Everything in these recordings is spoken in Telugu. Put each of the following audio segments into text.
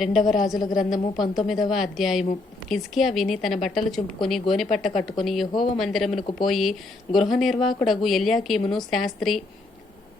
రెండవ రాజుల గ్రంథము పంతొమ్మిదవ అధ్యాయము. హిజ్కియా విని తన బట్టలు చింపుకొని గోనెపట్ట కట్టుకుని యహోవ మందిరమునకు పోయి గృహ నిర్వాహకుడగు ఎల్యాకీమును శాస్త్రి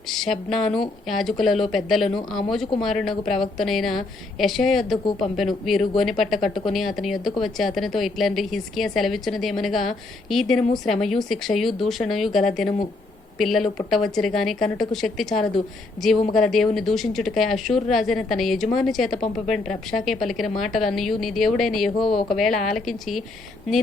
షబ్నాను యాజకులలో పెద్దలను ఆమోజు కుమారునగు ప్రవక్తనైన యషయా యొద్దకు పంపెను. వీరు గోనెపట్ట కట్టుకుని అతని యొద్దకు వచ్చి అతనితో ఇట్లండి హిస్కియా సెలవిచ్చినదేమనగా ఈ దినము శ్రమయు శిక్షయు దూషణయు గల దినము. పిల్లలు పుట్టవచ్చరు గాని కనుటకు శక్తి చాలదు. జీవము గల దేవుని దూషించుటకై అశూర్ రాజైన తన యజమాని చేత పంపబడిన రప్షాకే పలికిన మాటలన్నయు నీ దేవుడైన యహోవా ఒకవేళ ఆలకించి నీ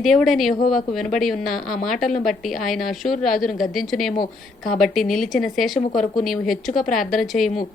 దేవుడైన యహోవాకు వినబడి ఉన్న ఆ మాటలను బట్టి ఆయన అశూర్ రాజును గద్దించునేమో. కాబట్టి నిలిచిన శేషము కొరకు నీవు హెచ్చుగా ప్రార్థన చేయము.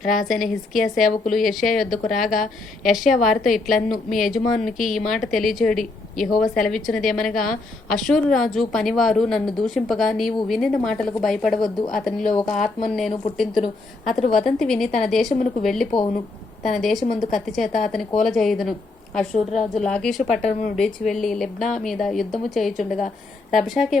రాజైన హిస్కియా సేవకులు యష్యా యొద్దకు రాగా యష్యా వారితో ఇట్లన్ను మీ యజమానునికి ఈ మాట తెలియజేయడి. యహోవ సెలవిచ్చినదేమనగా అశూరు రాజు పనివారు నన్ను దూషింపగా నీవు వినిన మాటలకు భయపడవద్దు. అతనిలో ఒక ఆత్మను నేను పుట్టింతును. అతడు వదంతి విని తన దేశమునకు వెళ్ళిపోవును. తన దేశమందు కత్తి చేత అతని కూలజేయుదును అశూర్రాజు లాగేషు పట్టణమును విడిచి వెళ్ళి లెబ్నా మీద యుద్ధము చేయుచుండగా రబ్షాకే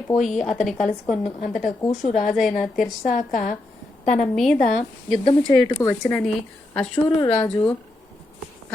పోయి అతని కలుసుకొన్ను. అంతటా కూషు రాజైన తిర్సాక తన మీద యుద్ధము చేయుటకు వచ్చినని అశూరు రాజు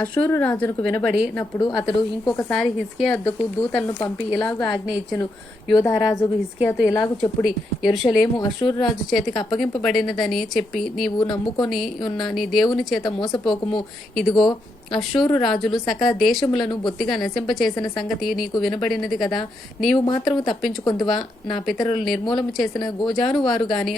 అషూరు రాజునకు వినబడినప్పుడు అతడు ఇంకొకసారి హిస్కియా వద్దకు దూతలను పంపి ఇలాగూ ఆజ్ఞ ఇచ్చెను? యోధారాజుకు హిస్కియాతో ఇలాగు చెప్పుడి? ఎరుషలేము అషూరు రాజు చేతికి అప్పగింపబడినదని చెప్పి నీవు నమ్ముకొని ఉన్న నీ దేవుని చేత మోసపోకము. ఇదిగో అశూరు రాజులు సకల దేశములను బొత్తిగా నశింపచేసిన సంగతి నీకు వినబడినది కదా. నీవు మాత్రము తప్పించుకొందువా? నా పితరులు నిర్మూలము చేసిన గోజాను వారు గాని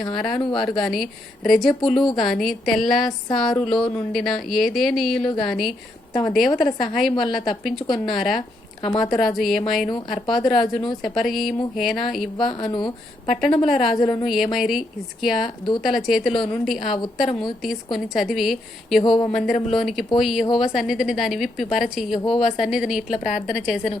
హారాను వారు గాని రెజపులు గాని తెల్లసారులో నుండిన ఏదేనీయులు గాని తమ దేవతల సహాయం వలన తప్పించుకున్నారా? అమాతురాజు ఏమాయను? అర్పాదురాజును సెపరయీము హేనా ఇవ్వ అను పట్టణముల రాజులను ఏమైరి? హిజ్కియా దూతల చేతిలో నుండి ఆ ఉత్తరము తీసుకొని చదివి యహోవ మందిరంలోనికి పోయి యహోవ సన్నిధిని దాని విప్పి పరచి యహోవ సన్నిధిని ఇట్లా ప్రార్థన చేశాను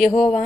యహోవా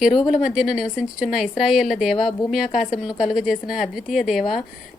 కెరూబుల మధ్యన నివసించుచున్న ఇస్రాయేళ్ళ దేవ భూమి ఆకాశములను కలుగజేసిన అద్వితీయ దేవ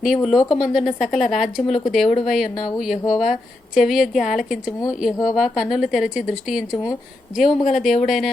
నీవు లోకమందున్న సకల రాజ్యములకు దేవుడువై ఉన్నావు. యహోవా చెవియొగ్గి ఆలకించుము. యహోవా కన్నులు తెరచి దృష్టించుము జీవము గల దేవుడైన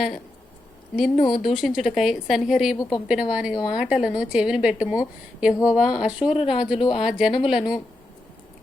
నిన్ను దూషించుటకై సన్హరీబు పంపిన వాని మాటలను చెవిని పెట్టుము. యహోవా అశూరు రాజులు ఆ జనములను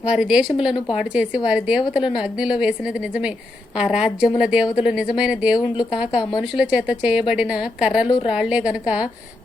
వారి దేశములను పాడు చేసి వారి దేవతలను అగ్నిలో వేసినది నిజమే. ఆ రాజ్యముల దేవతలు నిజమైన దేవుండ్లు కాక మనుషుల చేత చేయబడిన కర్రలు రాళ్ళే గనుక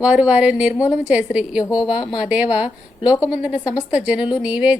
వారు వారిని నిర్మూలన చేసిరి. యహోవా మా దేవ లోకముందున్న సమస్త జనులు నీవే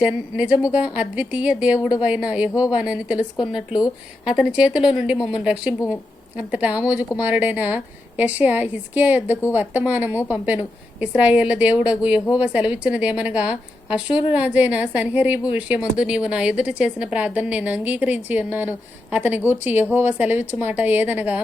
జన్ నిజముగా అద్వితీయ దేవుడువైన యహోవానని తెలుసుకున్నట్లు అతని చేతిలో నుండి మమ్మల్ని రక్షింపుము అంతటా ఆమోజు కుమారుడైన యష్యా హిజ్కియా యొద్దకు వర్తమానము పంపెను. ఇస్రాయేళ్ళ దేవుడగు యహోవ సెలవిచ్చినదేమనగా అశూరు రాజైన సన్హెరీబు విషయమందు నీవు నా ఎదుట చేసిన ప్రార్థన నేను అంగీకరించి ఉన్నాను. అతని గూర్చి యహోవ సెలవిచ్చు మాట ఏదనగా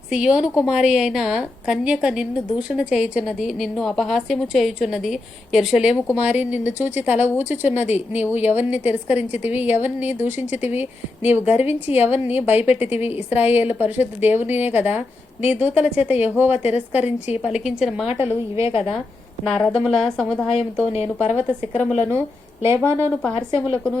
సియోను కుమారి అయిన కన్యక నిన్ను దూషణ చేయుచున్నది నిన్ను అపహాస్యము చేయుచున్నది. ఎరుషలేము కుమారి నిన్ను చూచి తల ఊచుచున్నది. నీవు ఎవరిని తిరస్కరించితివి? ఎవరిని దూషించితివి? నీవు గర్వించి ఎవరిని భయపెట్టితివి? ఇస్రాయేల్ పరిశుద్ధ దేవునినే కదా? నీ దూతల చేత యహోవ తిరస్కరించి పలికించిన మాటలు ఇవే కదా? నా రథముల సముదాయంతో నేను పర్వత శిఖరములను లేబానోను పార్శ్వములకును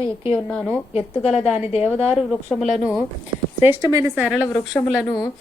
ఎక్కి ఉన్నాను. ఎత్తుగల దాని దేవదారు వృక్షములను శ్రేష్టమైన సరళ వృక్షములను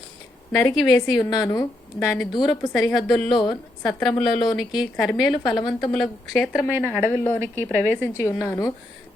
నరికి వేసి ఉన్నాను. దాని దూరపు సరిహద్దుల్లో సత్రములలోనికి కర్మేలు ఫలవంతముల క్షేత్రమైన అడవిలోనికి ప్రవేశించి ఉన్నాను.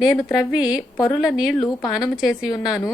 నేను త్రవ్వి పరుల నీళ్ళు పానము చేసి ఉన్నాను.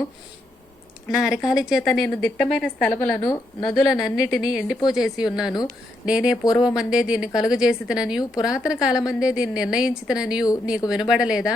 నా అరకాలి చేత నేను దిట్టమైన స్థలములను నదులనన్నిటినీ ఎండిపోజేసి ఉన్నాను. నేనే పూర్వమందే దీన్ని కలుగజేసితననియు పురాతన కాలమందే దీన్ని నిర్ణయించితననియు నీకు వినబడలేదా?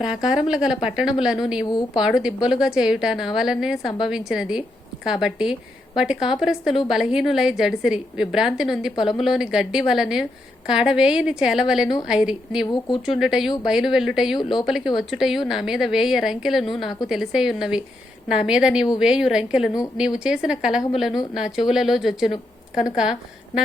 ప్రాకారములు గల పట్టణములను నీవు పాడు దిబ్బలుగా చేయుట నా వలనే సంభవించినది. కాబట్టి వాటి కాపురస్తులు బలహీనులై జడిసిరి. విభ్రాంతి నుండి పొలములోని గడ్డి వలనే కాడవేయని చేలవలెను ఐరి. నీవు కూర్చుండుటయు బయలు వెళ్ళుటయు లోపలికి వచ్చుటయు నా మీద వేయ రంకెలను నాకు తెలిసేయున్నవి. నా మీద నీవు వేయు రంకెలను నీవు చేసిన కలహములను నా చెవులలో జొచ్చును. కనుక నా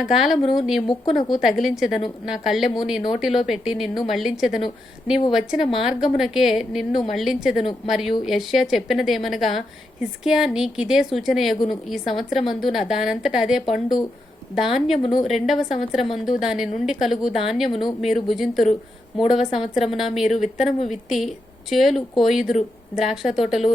గాలమును నీ ముక్కునకు తగిలించెదను. నా కళ్ళెము నీ నోటిలో పెట్టి నిన్ను మళ్ళించెదను నీవు వచ్చిన మార్గమునకే నిన్ను మళ్ళించెదను మరియు యష్యా చెప్పినదేమనగా హిస్కియా నీకిదే సూచన ఎగును. ఈ సంవత్సరమందు నా దానంతట అదే పండు. ధాన్యమును రెండవ సంవత్సరమందు దాని నుండి కలుగు ధాన్యమును మీరు భుజింతురు. మూడవ సంవత్సరమున మీరు విత్తనము విత్తి చేలు కోయుదురు ద్రాక్ష తోటలు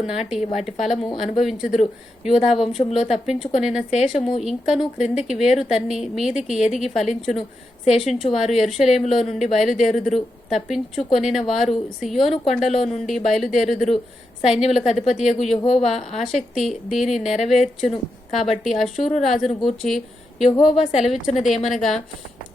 నాటి వాటి ఫలము అనుభవించుదురు. యూధా వంశంలో తప్పించుకొనిన శేషము ఇంకను క్రిందికి వేరు తన్ని మీదికి ఎదిగి ఫలించును. శేషించువారు ఎరుషలేములో నుండి బయలుదేరుదురు. తప్పించుకొనిన వారు సియోను కొండలో నుండి బయలుదేరుదురు. సైన్యములకు అధిపతియగు యహోవా ఆసక్తి దీని నెరవేర్చును. కాబట్టి అశూరు రాజును గూర్చి యహోవా సెలవిచ్చినదేమనగా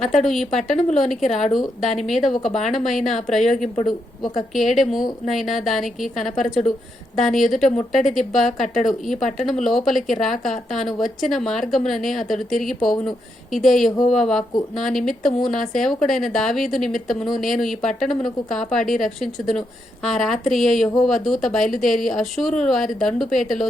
అతడు ఈ పట్టణములోనికి రాడు దాని మీద ఒక బాణమైన ప్రయోగింపుడు ఒక కేడెమునైనా దానికి కనపరచడు దాని ఎదుట ముట్టడి దిబ్బ కట్టడు. ఈ పట్టణము లోపలికి రాక తాను వచ్చిన మార్గముననే అతడు తిరిగిపోవును ఇదే యహోవా వాక్కు. నా నిమిత్తము నా సేవకుడైన దావీదు నిమిత్తమును నేను ఈ పట్టణమునకు కాపాడి రక్షించుదును. ఆ రాత్రియే యహోవా దూత బయలుదేరి అశూరు వారి దండుపేటలో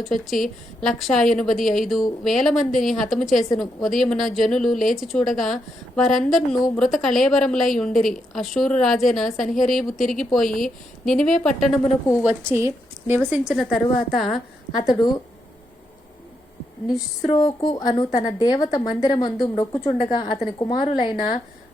చొచ్చి లక్షా ఎనిమిది ఐదు వేల మందిని హతము చేసెను. ఉదయమున జనులు లేచి చూడగా వారందరూ మృత కళేబరములై ఉండిరి. అశూరు రాజైన సన్హెరీబు తిరిగిపోయి నినివే పట్టణమునకు వచ్చి నివసించిన తరువాత అతడు నిస్రోకు అను తన దేవత మందిరమందు మొక్కుచుండగా అతని కుమారులైన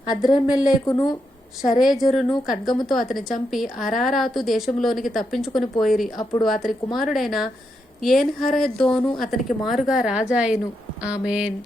అద్రమెల్లేకును షరేజరును ఖడ్గముతో అతని చంపి అరారాతు దేశంలోనికి తప్పించుకుని పోయిరి. అప్పుడు అతని కుమారుడైన ఏన్హరదోను అతనికి మారుగా రాజాయను. ఆమెన్.